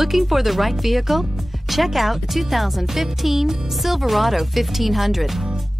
Looking for the right vehicle? Check out 2015 Silverado 1500.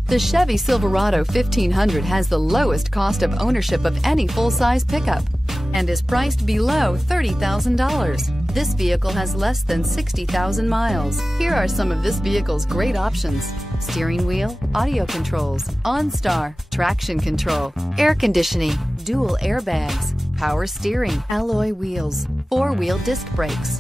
The Chevy Silverado 1500 has the lowest cost of ownership of any full-size pickup and is priced below $30,000. This vehicle has less than 60,000 miles. Here are some of this vehicle's great options. Steering wheel, audio controls, OnStar, traction control, air conditioning, dual airbags, power steering, alloy wheels, four-wheel disc brakes,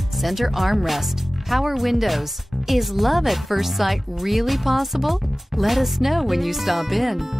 center armrest, power windows. Is love at first sight really possible? Let us know when you stop in.